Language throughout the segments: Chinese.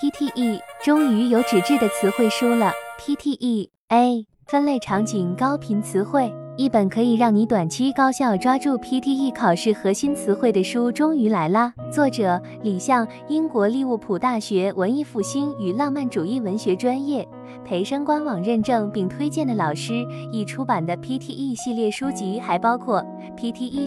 PTE 终于有纸质的词汇书了。PTE A 分类场景高频词汇，一本可以让你短期高效抓住 PTE 考试核心词汇的书终于来啦！作者李向，英国利物浦大学文艺复兴与浪漫主义文学专业。培生官网认证并推荐的老师已出版的 PTE 系列书籍还包括《PTE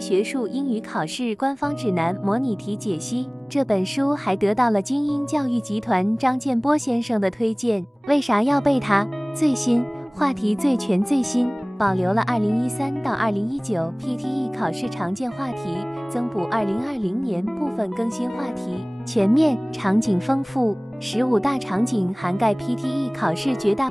学术英语考试官方指南模拟题解析》。这本书还得到了精英教育集团张建波先生的推荐。为啥要背它？最新话题最全最新，保留了2013到2019 PTE 考试常见话题，增补2020年部分更新话题，全面场景丰富。十五大场景涵盖 PTE 考试绝大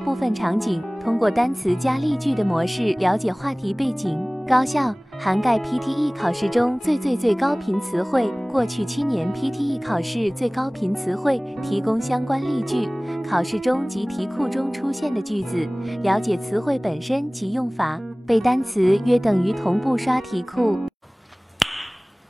部分场景，通过单词加例句的模式了解话题背景，高效涵盖 PTE 考试中最最最高频词汇，过去七年 PTE 考试最高频词汇，提供相关例句，考试中及题库中出现的句子，了解词汇本身及用法，背单词约等于同步刷题库。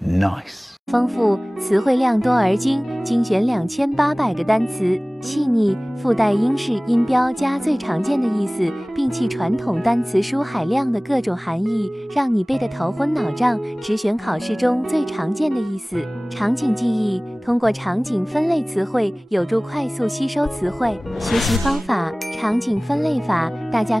Nice。丰富词汇量多而精，精选两千八百个单词，细腻附带英式音标加最常见的意思，摒弃传统单词书海量的各种含义，让你背得头昏脑胀。只选考试中最常见的意思。场景记忆，通过场景分类词汇，有助快速吸收词汇。学习方法：场景分类法，大家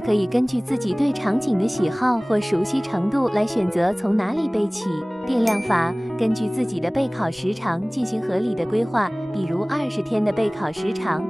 可以根据自己对场景的喜好或熟悉程度来选择从哪里背起。定量法，根据自己的备考时长进行合理的规划，比如二十天的备考时长，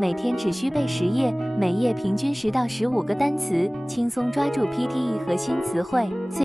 每天只需背十页，每页平均十到十五个单词，轻松抓住 PTE 核心词汇。碎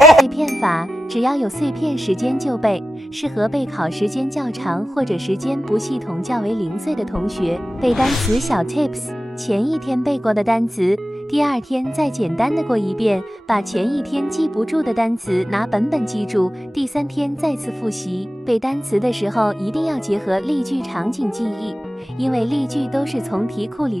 碎片法，只要有碎片时间就背，适合备考时间较长或者时间不系统较为零碎的同学。背单词小 Tips，前一天背过的单词。第二天再简单的过一遍，把前一天记不住的单词拿本本记住。第三天再次复习。背单词的时候一定要结合例句场景记忆，因为例句都是从题库里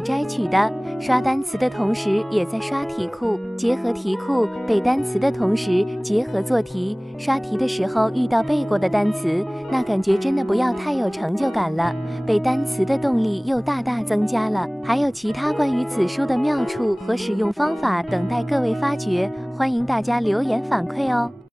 摘取的。刷单词的同时也在刷题库，结合题库背单词的同时结合做题。刷题的时候遇到背过的单词，那感觉真的不要太有成就感了。背单词的动力又大大增加了。还有其他关于此书的妙处和。使用方法等待各位发掘，欢迎大家留言反馈哦。